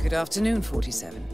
Good afternoon, 47.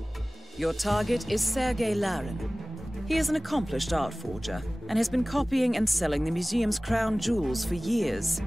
Your target is Sergei Larin. He is an accomplished art forger and has been copying and selling the museum's crown jewels for years.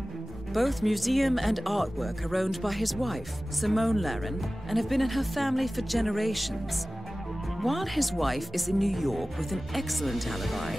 Both museum and artwork are owned by his wife, Simone Larin, and have been in her family for generations. While his wife is in New York with an excellent alibi,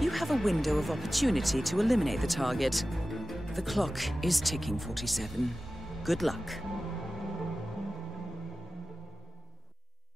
you have a window of opportunity to eliminate the target. The clock is ticking, 47. Good luck.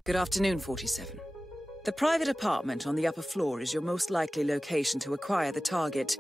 Good afternoon, 47. The private apartment on the upper floor is your most likely location to acquire the target.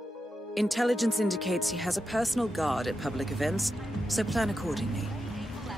Intelligence indicates he has a personal guard at public events, so plan accordingly.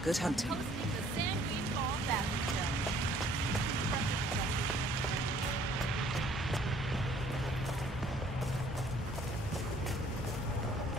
Good hunting.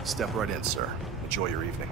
Step right in, sir. Enjoy your evening.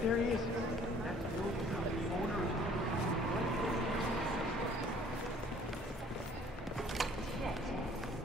There he is.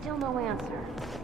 Still no answer.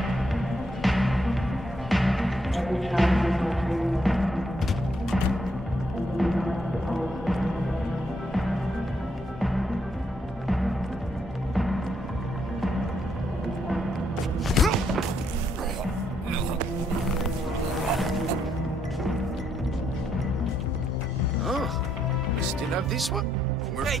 Have this one? We're... Hey!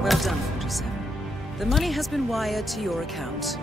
Well done, 47. The money has been wired to your account.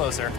Hello, sir.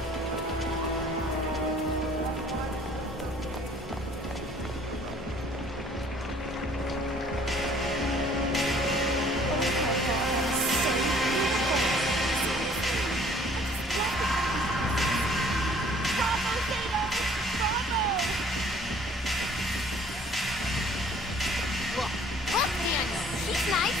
Look, look, Daniel. He's nice.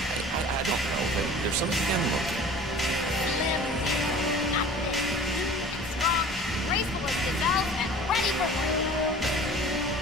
I, I, I don't know, but there's something I'm looking.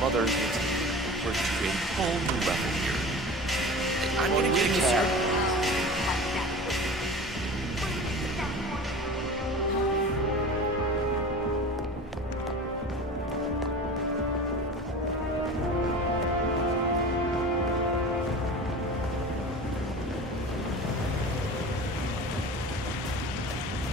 Mother, let's we're to a whole new level here. I'm gonna get a cab.